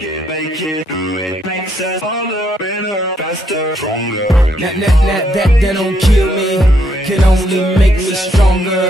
Work it, make it, do it. Makes us harder, better, faster, stronger. That, that, that, that, that don't kill me, can only make me stronger.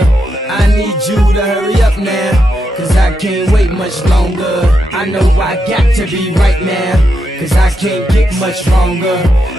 I need you to hurry up now, cause I can't wait much longer. I know I got to be right now, cause I can't get much longer.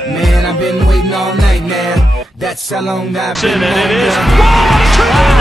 Man, I've been waiting all night now, that's how long I've been And it is. waiting. Whoa,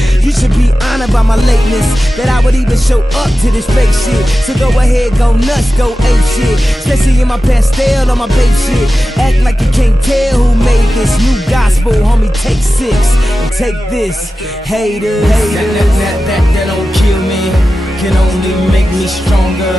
You should be honored by my lateness. That I would even show up to this fake shit. So go ahead, go nuts, go ape shit. Especially in my Pastelle on my Bape shit. Act like you can't tell who made this New gospel, homie, take six And take this, haters. That, that, that, that, that don't kill me. Can only make me stronger.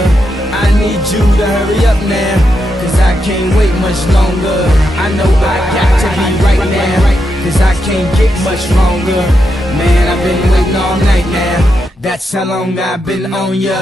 I need you to hurry up now Cause I can't wait much longer. I know I got to be right now Cause I can't get much longer. Man, I've been waiting all night now. That's how long I've been on ya.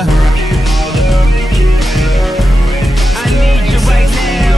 I need you right now.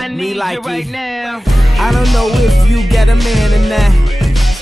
I need like you right now. I don't know if you got a man or not.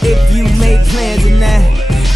If you made plans or not.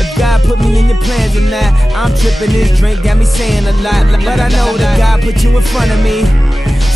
If God put me in your plans or not. I'm tripping, this drink got me saying a lot. But I know that God put you in front of me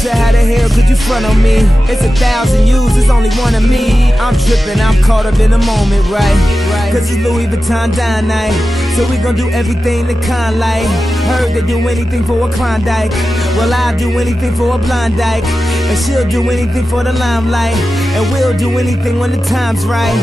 So how the hell could you front on me? It's a thousand yous, it's only one of me. I'm tripping, I'm caught up in the moment, right? Cause it's Louis Vuitton Don night. So we gon' do everything the kind like. Heard they do anything for a Klondike. Well I'll do anything for a blind dyke. And she'll do anything for the limelight. And we'll do anything when the time's right.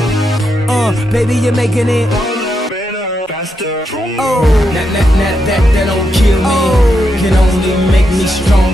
Uh, baby you're making it. Better, faster. Oh, that, that, that, that, that don't kill me. Can only make me stronger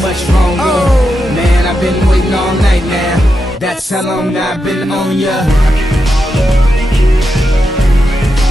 much longer oh. Man, I've been waiting all night now That's how long I've been on ya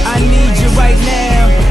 I need you right now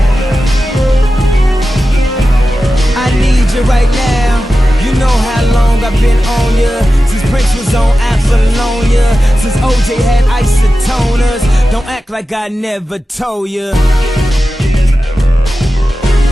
I need you right now. You know how long I've been on ya. Since Prince was on Apollonia. Since OJ had isotoners. Don't act like I never told ya.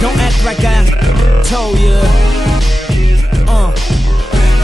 Don't act like I told ya.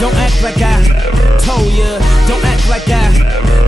Don't act like I told ya. Don't act like I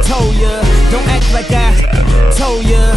told ya. Don't act like I told ya.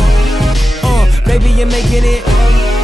Uh, baby, you're making it.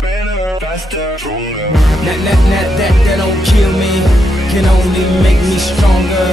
Better, faster, stronger. That, that, that, that, that don't kill me Can only make me stronger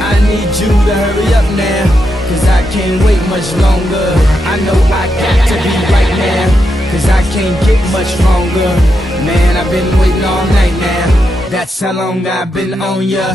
I need you to hurry up now Cause I can't wait much longer I know I got to be right now Cause I can't get much longer Man, I've been waiting all night now That's how long I've been on ya I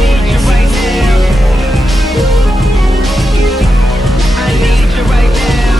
need you right now. I need you right now.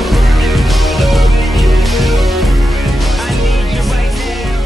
I need you right now.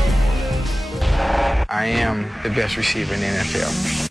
I am the best receiver in the NFL.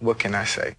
What can I say?